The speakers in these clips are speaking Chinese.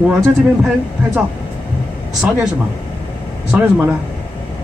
我在这边拍拍照，少点什么？少点什么呢？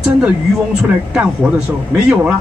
真的渔翁出来干活的时候没有了，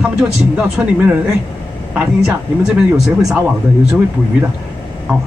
他们就请到村里面的人，哎，打听一下你们这边有谁会撒网的，有谁会捕鱼的，好，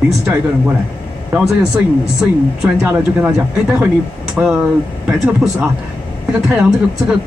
临时叫一个人过来，然后这些摄影摄影专家呢就跟他讲，哎，待会你呃摆这个 pose 啊，这个太阳这个这个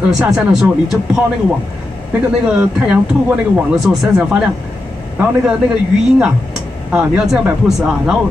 呃下山的时候你就抛那个网，那个那个太阳透过那个网的时候闪闪发亮，然后那个那个鱼鹰啊，啊你要这样摆 pose 啊，然后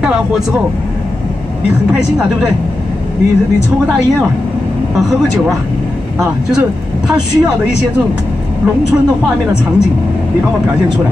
干完活之后你很开心啊，对不对？你你抽个大烟啊，啊，喝个酒啊，啊，就是他需要的一些这种农村的画面的场景，你帮我表现出来，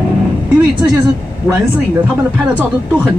因为这些是玩摄影的，他们的拍的照都都很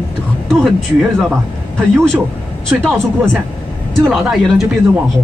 都很绝，你知道吧？很优秀，所以到处扩散。这个老大爷呢就变成网红。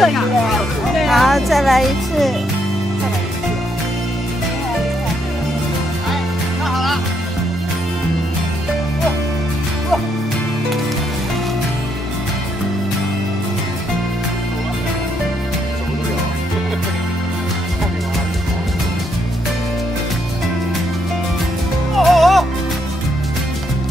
可以好，再来一次。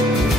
Bye.